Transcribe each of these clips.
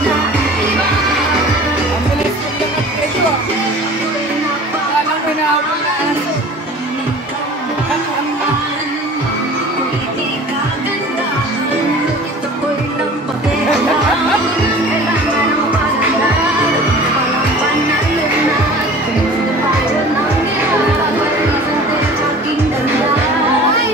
Yeah.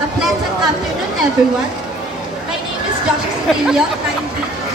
A pleasant afternoon, everyone. My name is Joshua Cedillo, 19,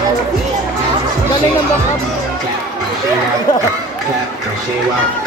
Galing ng backup. Clap, clap, clap,